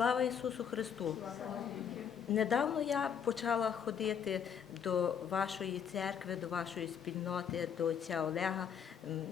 Слава Ісусу Христу! Недавно я почала ходити до вашої церкви, до вашої спільноти, до отця Олега.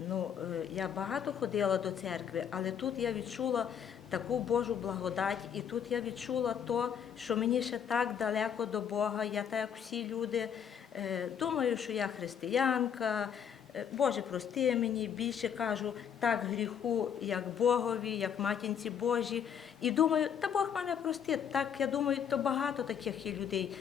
Ну, е, я багато ходила до церкви, але тут я відчула таку Божу благодать, і тут я відчула то, що мені ще так далеко до Бога. Я так як всі люди е, думаю, що я християнка. Е, Боже, прости мені, більше кажу так гріху, як Богові, як матінці Божі. І думаю, та Бог мене простить. Так я думаю, то багато таких є людей.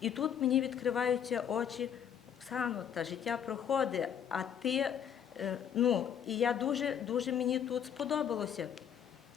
І тут мені відкриваються очі. Оксано, та життя проходить, а ти, е, ну, і я дуже, дуже мені тут сподобалося,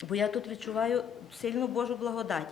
бо я тут відчуваю сильну Божу благодать.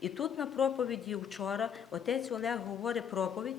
І тут на проповіді вчора отець Олег говорить проповідь,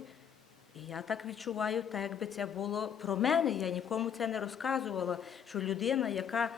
і я так відчуваю, так якби це було про мене. Я нікому це не розказувала, що людина, яка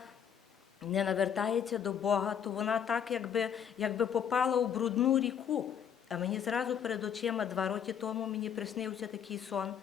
не навертається до Бога, то вона так якби, якби попала у брудну ріку. А мені зразу перед очима два роки тому мені приснився такий сон,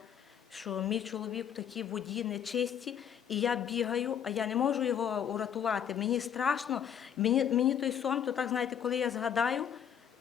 що мій чоловік в такій воді нечисті, і я бігаю, а я не можу його урятувати. Мені страшно. Мені, мені той сон, то так знаєте, коли я згадаю,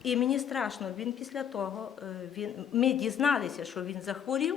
і мені страшно. Він після того, е, він, ми дізналися, що він захворів.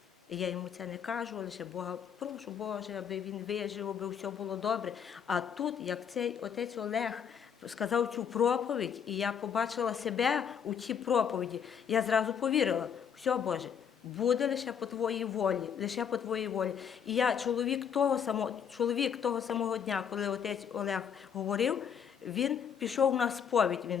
І я йому це не кажу, лише Бога прошу, Боже, аби він вижив, аби все було добре. А тут, як цей отець Олег сказав цю проповідь, і я побачила себе у цій проповіді, я зразу повірила, все, Боже, буде лише по твоїй волі, лише по твоїй волі. І я чоловік того самого, чоловік того самого дня, коли отець Олег говорив, він пішов на сповідь, він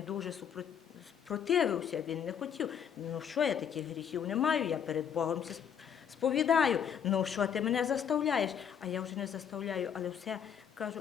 дуже супротив противився, він не хотів. Ну що я таких гріхів не маю, я перед Богом це сповідаю. Ну що ти мене заставляєш? А я вже не заставляю, але все кажу.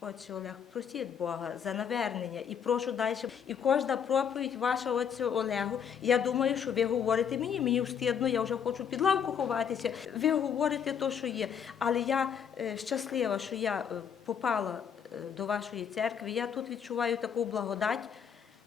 Отче Олег, просіть Бога за навернення і прошу далі. І кожна проповідь ваша отцю Олегу. Я думаю, що ви говорите мені, мені встидно, я вже хочу під лавку ховатися. Ви говорите те, що є. Але я е, щаслива, що я е, попала е, до вашої церкви. Я тут відчуваю таку благодать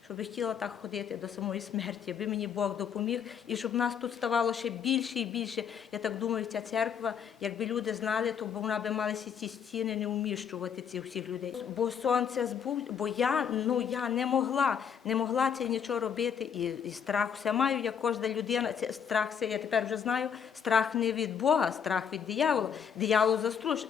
щоб хотіла так ходити до самої смерті, аби мені Бог допоміг, і щоб нас тут ставало ще більше і більше. Я так думаю, ця церква, якби люди знали, то вона би малися ці стіни не вміщувати цих всіх людей. Бо сонце збув, бо я ну я не могла, не могла це нічого робити. І, і страх все маю, як кожна людина. Це страх, це я тепер вже знаю. Страх не від Бога, страх від диявола. Диявол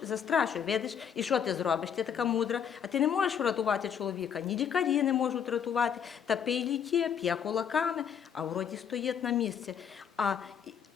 застрашує. Видиш, і що ти зробиш? Ти така мудра, а ти не можеш врятувати чоловіка. Ні лікарі не можуть рятувати та пий літі, п'є кулаками, а вроді стоїть на місці. А,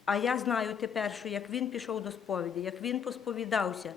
а я знаю тепер, що як він пішов до сповіді, як він посповідався,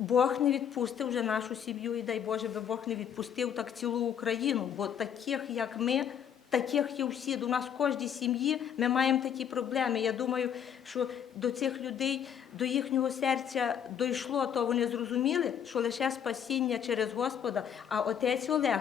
Бог не відпустив вже нашу сім'ю, і дай Боже, би Бог не відпустив так цілу Україну, бо таких, як ми, таких є всі. У нас в кожній сім'ї ми маємо такі проблеми. Я думаю, що до цих людей, до їхнього серця дійшло, то вони зрозуміли, що лише спасіння через Господа, а отець Олег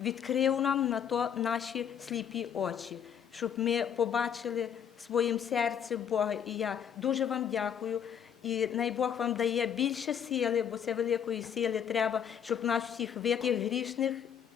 відкрив нам на то наші сліпі очі, щоб ми побачили своїм серцем Бога. І я дуже вам дякую. І най Бог вам дає більше сили, бо це великої сили треба, щоб нас всіх витих грішних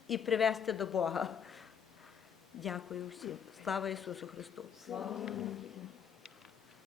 і привести до Бога. Дякую всім. Слава Ісусу Христу! Слава.